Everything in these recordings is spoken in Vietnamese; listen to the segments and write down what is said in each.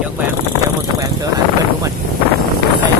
dẫn bạn chào mừng các bạn trở lại kênh của mình. Đây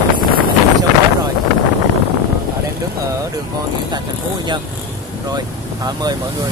sớm hết rồi. Họ đang đứng ở đường con diễn tại thành phố Quy Nhơn. Rồi họ mời mọi người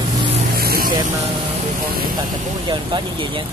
đi xem ờ, đường con diễn tại thành phố Quy Nhơn có những gì nha.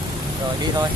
Rồi, đi thôi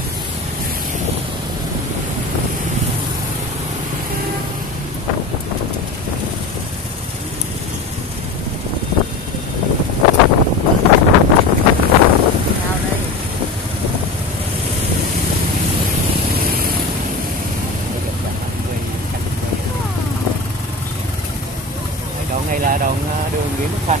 đoạn này là đoạn ờ, đường Nguyễn Đức Thành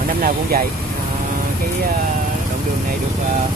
à, năm nào cũng vậy à, ờ, cái ờ, đoạn đường này được à,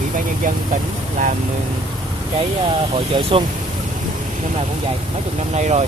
ủy ban nhân dân tỉnh làm cái hội chợ xuân. Năm nào cũng vậy mấy chục năm nay rồi.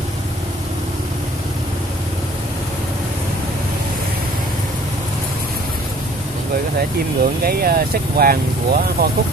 Mọi người có thể chiêm ngưỡng cái sắc vàng của hoa cúc.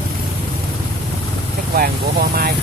Sắc vàng của hoa mai.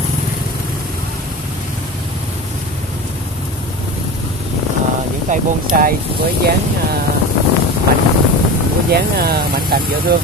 Những cây bonsai với dáng uh, mạnh. Với dáng ờ, mạnh tạnh dễ thương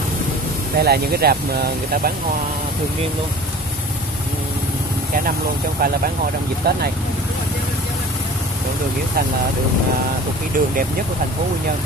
đây là những cái rạp mà người ta bán hoa thường niên luôn. Cả năm luôn, chứ không phải là bán hoa trong dịp tết này. Đường Nguyễn Thành là đường ờ, thuộc cái đường đẹp nhất của thành phố Quy Nhơn.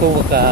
Khu vực à,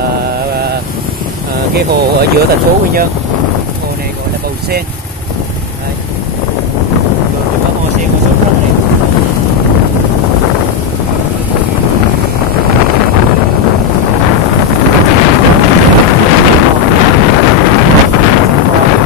à, cái hồ ở giữa thành phố Quy Nhơn hồ này gọi là bầu sen Đây. đường có hoa sen hoa sốt rất đẹp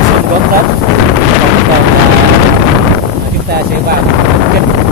xuân đón tết còn uh, chúng ta sẽ vào chính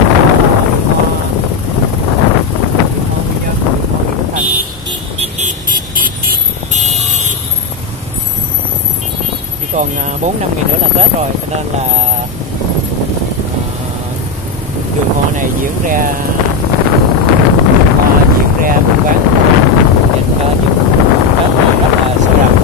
chỉ còn à, 4 năm ngày nữa là Tết rồi cho nên là à, đường hoa này diễn ra hoa diễn ra buôn bán. Nhìn có những Tết là rất là sôi động.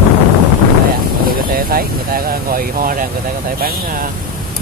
Đấy à, mọi người có thể thấy người ta ngồi hoa rằng người ta có thể bán à,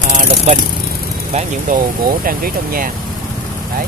à, lục bình bán những đồ gỗ trang trí trong nhà. Đấy.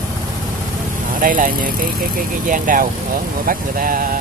Ở đây là cái cái cái cái gian đào ở ngoài bắc người ta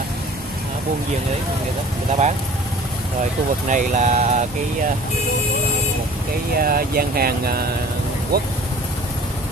buôn giềng đấy người ta, người ta bán rồi khu vực này là cái ờ, một cái ờ, gian hàng ờ, quốc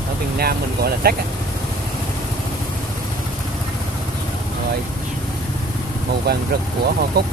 ở miền Nam mình gọi là sách rồi, màu vàng rực của hoa cúc.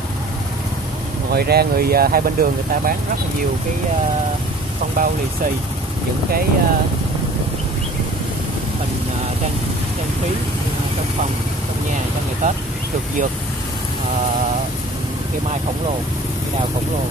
Ngoài ra người hai bên đường người ta bán rất là nhiều cái phong bao lì xì, những cái hình trang trang trí trong phòng, trong nhà cho ngày Tết thực dược cây mai khổng lồ cây đào khổng lồ.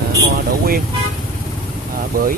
À, hoa đỗ quyên à, bưởi.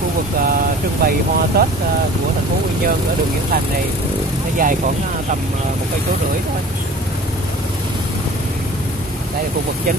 Khu vực à, trưng bày hoa tết à, của thành phố Quy Nhơn ở đường Nguyễn Thành này nó dài khoảng à, tầm à, một cây số rưỡi thôi. Đây là khu vực chính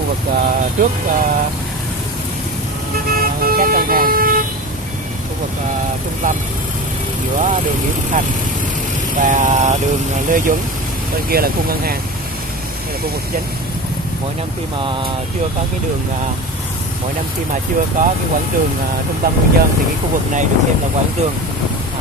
khu vực uh, trước uh, các ngân hàng khu vực uh, trung tâm giữa đường Nguyễn Thành và đường Lê Duẩn bên kia là khu ngân hàng. Đây là khu vực chính. Mỗi năm khi mà chưa có cái đường uh, mỗi năm khi mà chưa có cái quảng trường uh, trung tâm nhân dân thì cái khu vực này được xem là quảng trường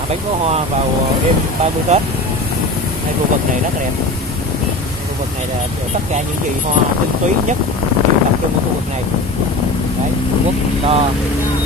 uh, bánh pháo hoa vào đêm 30 Tết. Đây khu vực này rất là đẹp vực này là tất cả những kỳ hoa tinh túy nhất tập trung ở khu vực này. Đấy quốc to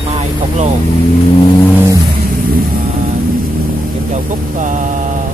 mai khổng lồ. À, những chậu cúc ờ,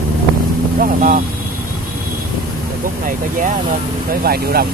rất là to. Chậu cúc này có giá lên tới vài triệu đồng.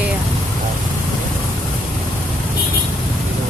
kia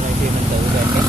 này thì mình tự về cách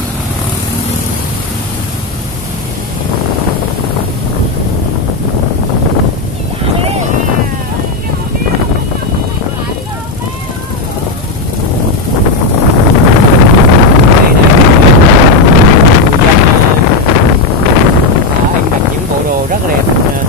rất đẹp ờ,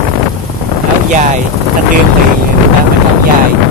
áo dài, thanh niên thì người ta phải áo dài.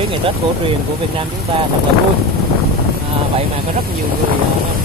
cái ngày Tết cổ truyền của Việt Nam chúng ta thật là vui. À, vậy mà có rất nhiều người à,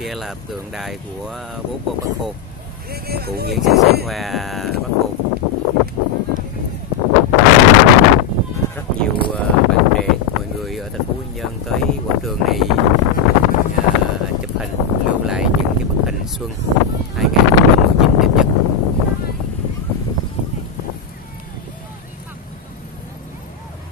kia là tượng đài của bố cô Bác Hồ. Cụ Nguyễn Sinh và Bác Hồ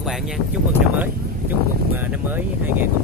các bạn nha, chúc mừng năm mới, chúc mừng à, năm mới 2019